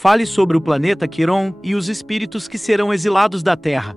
Fale sobre o planeta Quiron e os espíritos que serão exilados da Terra.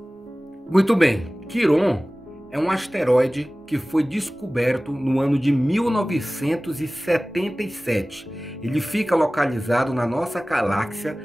Muito bem. Quiron é um asteroide que foi descoberto no ano de 1977. Ele fica localizado na nossa galáxia,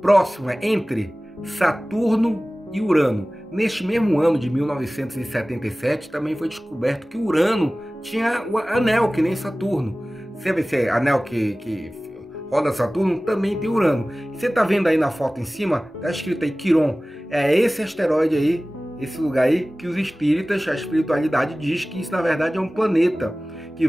próxima entre Saturno e Urano. Neste mesmo ano de 1977, também foi descoberto que Urano tinha o anel, que nem Saturno. Sabe esse anel que, que roda Saturno, também tem Urano. Você está vendo aí na foto em cima, está escrito aí Quiron. É esse asteroide aí, esse lugar aí, que os espíritas, a espiritualidade diz que isso na verdade é um planeta que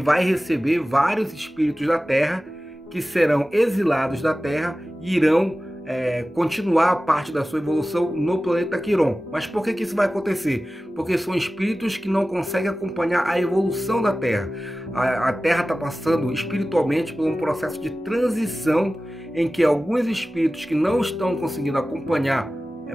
vai receber vários espíritos da Terra que serão exilados da Terra e irão é, continuar a parte da sua evolução no planeta Quiron. Mas por que, que isso vai acontecer? Porque são espíritos que não conseguem acompanhar a evolução da Terra. A, a Terra está passando espiritualmente por um processo de transição em que alguns espíritos que não estão conseguindo acompanhar é,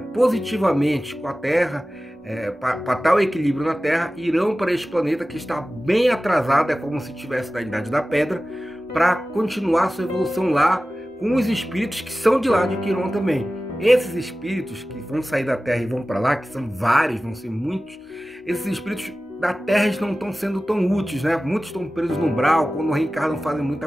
positivamente com a Terra, é, para tal equilíbrio na Terra, irão para este planeta que está bem atrasado, é como se tivesse na Idade da Pedra, para continuar sua evolução lá com os espíritos que são de lá de Quiron também. Esses espíritos que vão sair da Terra e vão para lá, que são vários, vão ser muitos, esses espíritos da Terra não estão sendo tão úteis, né? Muitos estão presos no umbral, quando reencarnam fazem muita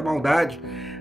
maldade.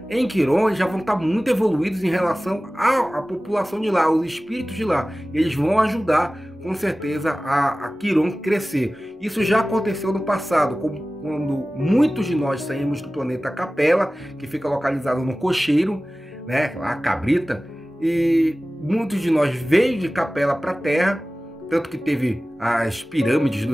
Em Quiron já vão estar muito evoluídos em relação à, à população de lá, os espíritos de lá. Eles vão ajudar com certeza a, a Quiron crescer. Isso já aconteceu no passado, quando muitos de nós saímos do planeta Capela, que fica localizado no Cocheiro, né, a Cabrita, e muitos de nós veio de Capela para a Terra, tanto que teve as pirâmides do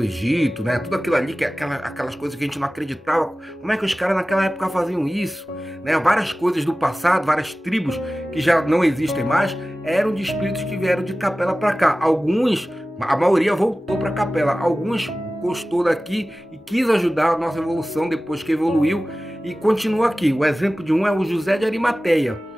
Egito, né, tudo aquilo ali, que é aquela, aquelas coisas que a gente não acreditava. Como é que os caras naquela época faziam isso? Né, várias coisas do passado, várias tribos que já não existem mais, eram de espíritos que vieram de Capela para cá. Alguns, a maioria voltou para Capela, alguns gostou daqui e quis ajudar a nossa evolução depois que evoluiu e continua aqui. O exemplo de um é o José de Arimateia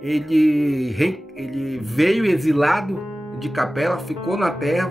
ele, ele veio exilado de Capela, ficou na terra,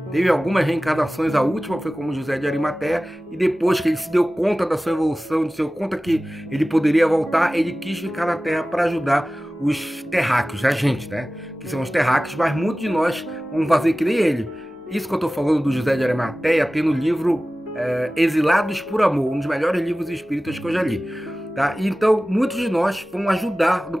teve algumas reencarnações, a última foi como José de Arimateia, e depois que ele se deu conta da sua evolução, se deu conta que ele poderia voltar, ele quis ficar na terra para ajudar os terráqueos, a gente, né? Que são os terráqueos, mas muitos de nós vamos fazer que nem ele. Isso que eu estou falando do José de Arimateia tem no livro é, Exilados por Amor, um dos melhores livros espíritas que eu já li. Tá? Então, muitos de nós vão ajudar no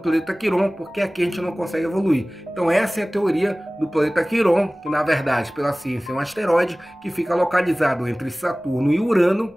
planeta Quiron, porque aqui a gente não consegue evoluir. Então, essa é a teoria do planeta Quiron, que na verdade, pela ciência, é um asteroide que fica localizado entre Saturno e Urano,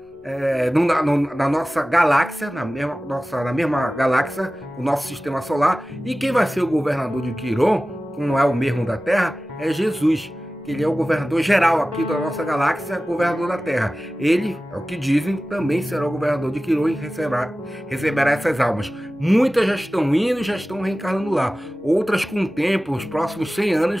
é, no, na nossa galáxia, na mesma, nossa, na mesma galáxia, o nosso sistema solar. E quem vai ser o governador de Quiron, que não é o mesmo da Terra, é Jesus que ele é o governador geral aqui da nossa galáxia, governador da Terra. Ele, é o que dizem, também será o governador de Quirón e receberá, receberá essas almas. Muitas já estão indo e já estão reencarnando lá. Outras, com o tempo, os próximos 100 anos,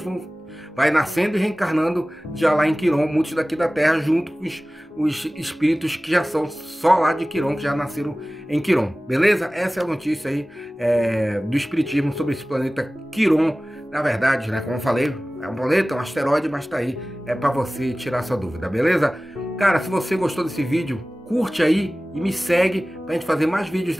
vão vai nascendo e reencarnando já lá em Quiron, muitos daqui da Terra, junto com os, os, espíritos que já são só lá de Quiron, que já nasceram em Quiron. Beleza? Essa é a notícia aí é, do Espiritismo sobre esse planeta Quiron. Na verdade, né, como eu falei, é um planeta, um asteroide, mas tá aí, é para você tirar sua dúvida, beleza? Cara, se você gostou desse vídeo, curte aí e me segue para a gente fazer mais vídeos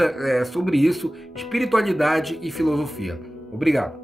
é, sobre isso, espiritualidade e filosofia. Obrigado.